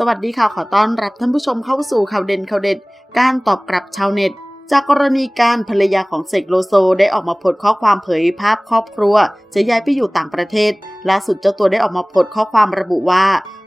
สวัสดีค่ะ ขอต้อนรับท่านผู้ชมเข้าสู่ข่าวเด่นข่าวเด็ด การตอบกลับชาวเน็ต จากกรณีการภรรยาของเสกโลโซ ได้ออกมาโพสข้อความเผยภาพครอบครัว จะย้ายไปอยู่ต่างประเทศล่าสุดเจ้าตัวได้ออกมาโพสข้อความระบุว่า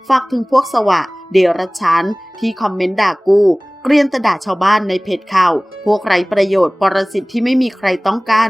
ฝากถึงพวกสวะ เดรัจฉานที่คอมเมนต์ด่ากูเกรียนตะด่าชาวบ้านในเพจข่าว พวกไร้ประโยชน์ปรสิตที่ไม่มีใครต้องการ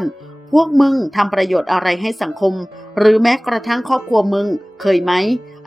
พวกมึงทำประโยชน์อะไรให้สังคม หรือแม้กระทั่งครอบครัวมึง เคยไหม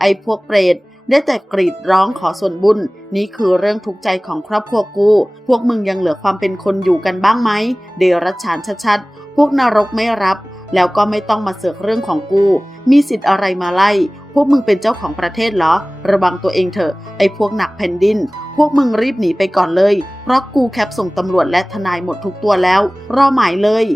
ไอ้พวกเปรต ได้แต่กรีดร้องขอส่วนบุญ นี่คือเรื่องทุกข์ใจของครอบครัวกู พวกมึงยังเหลือความเป็นคนอยู่กันบ้างไหม เดรัจฉานชัดๆ พวกนรกไม่รับ แล้วก็ไม่ต้องมาเสือกเรื่องของกู มีสิทธิ์อะไรมาไล่ พวกมึงเป็นเจ้าของประเทศเหรอ ระวังตัวเองเถอะ ไอ้พวกหนักแผ่นดิน พวกมึงรีบหนีไปก่อนเลย เพราะกูแคปส่งตำรวจและทนายหมดทุกตัวแล้ว รอหมายเลย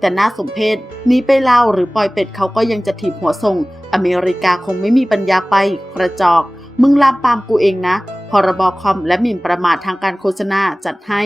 แต่น่าสมเพชหนีไปเล่าหรือปล่อยเป็ดเขาก็ยังจะถีบหัวส่ง อเมริกาคงไม่มีปัญญาไป กระจอก มึงลามปามกูเองนะ พรบคอมและหมิ่นประมาททางการโฆษณาจัดให้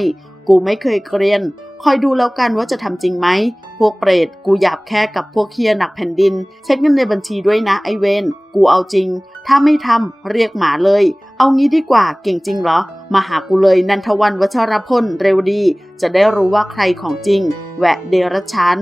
กูไม่เคยเกรียน คอยดูแล้วกันว่าจะทำจริงไหม พวกเปรต กูหยาบแค่กับพวกเคียหนักแผ่นดิน เช็คเงินในบัญชีด้วยนะไอเวน กูเอาจริง ถ้าไม่ทำเรียกหมาเลย เอางี้ดีกว่า เก่งจริงเหรอ มาหากูเลยนันทวันวัชรพลเร็วดี จะได้รู้ว่าใครของจริง แหวะเดรัจฉาน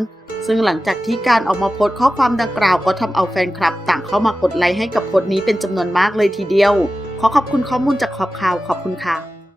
ซึ่งหลังจากที่การออกมาโพสต์ข้อความดังกล่าวก็ทำเอาแฟนคลับ ต่างเข้ามากดไลค์ให้กับโพสต์นี้เป็นจำนวนมากเลยทีเดียว ขอขอบคุณข้อมูลจากขอบข่าวขอบคุณค่ะ